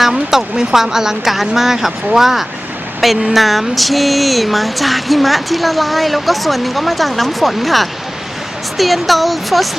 น้ำตกมีความอลังการมากค่ะ เพราะว่าเป็นน้ำที่มาจากหิมะที่ละลาย แล้วก็ส่วนหนึ่งก็มาจากน้ำฝนค่ะสเตียนดอลฟอส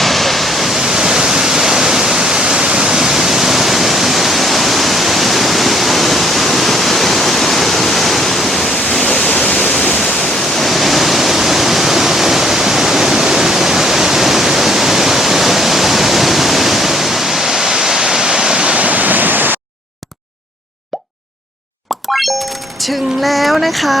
ถึงแล้วนะคะ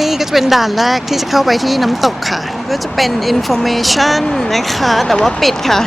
นี่ก็จะเป็นด่านแรกที่จะเข้าไปที่น้ำตกค่ะ ก็จะเป็น information นะคะ แต่ว่าปิดค่ะ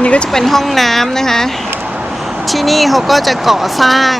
นี่ก็จะเป็นห้องน้ำนะคะ ที่นี่เขาก็จะก่อสร้าง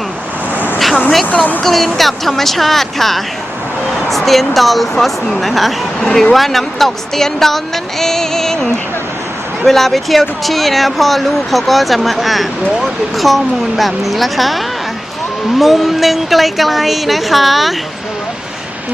ทำให้กลมกลืนกับธรรมชาติค่ะสเตียนดอลฟอสนะคะ หรือว่าน้ำตกสเตียนดอลนั่นเอง เวลาไปเที่ยวทุกที่นะพ่อลูกเขาก็จะมาอ่านข้อมูลแบบนี้ละค่ะ มุมหนึ่งไกลๆนะคะ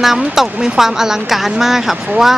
น้ำตกมีความอลังการมากค่ะ เพราะว่า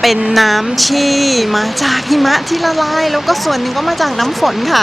เป็นน้ำที่มาจากหิมะที่ละลาย แล้วก็ส่วนหนึ่งก็มาจากน้ำฝนค่ะ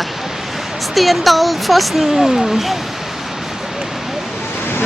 สเตียนดอลฟอส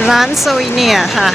ร้านโซยเนียค่ะ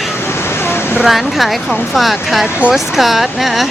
ร้านขายของฝากขายโพสการ์ดนะคะ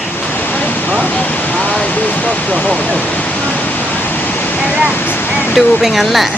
ดูไปงั้นแหละ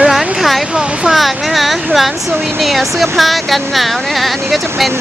ร้านขายของฝากนะคะร้านซูวิเนียเสื้อผ้ากันหนาวนะคะอันนี้ก็จะเป็น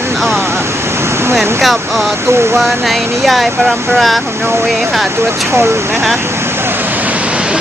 เหมือนกับตัวในนิยายปรัมปราของนอร์เวย์ค่ะ ตัวชนนะคะ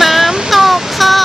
น้ำตกค่ะ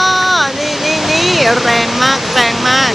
นี่นี่นี่แรงมากแรงมาก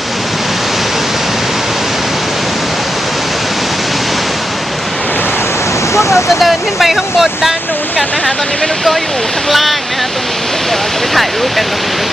พวกเราจะเดินขึ้นไปข้างบนด้านนู้นกันนะคะ ตอนนี้ไม่รู้ก็อยู่ข้างล่างนะคะ ตรงนี้เดี๋ยวเราจะไปถ่ายรูปกันตรงนี้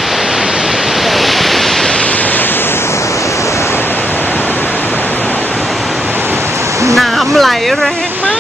น้ำไหลแรงมา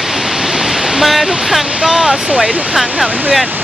ก มาทุกครั้งก็สวยทุกครั้งค่ะเพื่อนๆ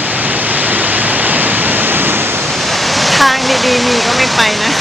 ทางดีๆ มีก็ไม่ไปนะ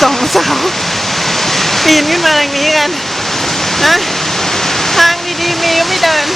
สองสาวปีนขึ้นมาทางนี้กันนะทางดีๆ มีก็ไม่เดิน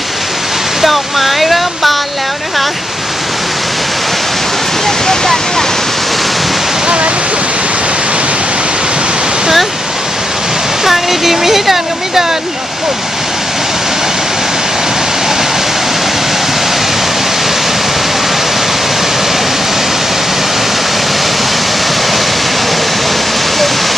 ดอกไม้เริ่มบานแล้วนะคะฮะ ทางดีๆ มีให้เดินก็ไม่เดิน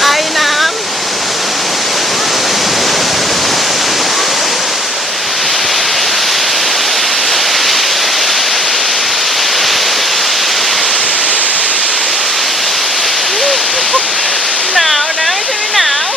ไอน้ำหนาวนะ ไม่ใช่ไม่หนาว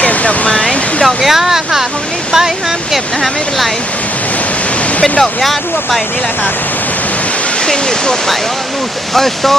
เก็บ ดอกไม้ ดอกหญ้าค่ะเขาไม่ได้ป้ายห้ามเก็บนะคะ ไม่เป็นไร เป็นดอกหญ้าทั่วไปนี่แหละค่ะ ขึ้นอยู่ทั่วไป Nu, öster.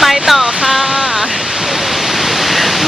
ไปต่อค่ะ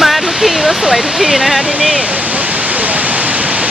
มาทุ กทีก็สวยทุกทีนะคะที่นี่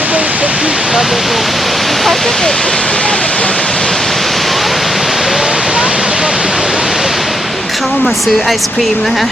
เขาจะติดเข้ามาซื้อไอศครีมนะคะ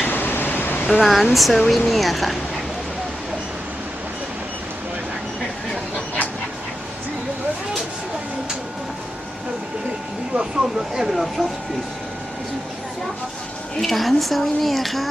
ร้านเซอร์วิเนียค่ะ Du har sån och även har softis. ร้านเซอร์ วิเซเนียค่ะ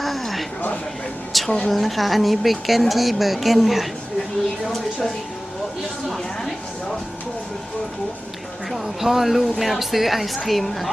ชมนะคะ อันนี้บริกเกนที่เบอร์เกนค่ะ รอพ่อลูกเนี่ยไปซื้อไอศครีมค่ะ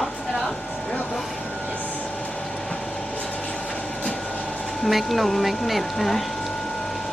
แมกนงแมกเนตนะ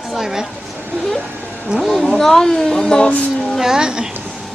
อร่อยไหมอืม Nom, nom. เยอะ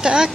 จัก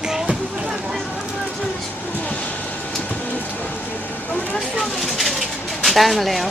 ได้มาแล้ว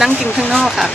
นั่งกินข้างนอกค่ะ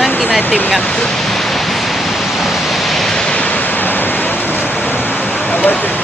นั่งกินไอติมกันไ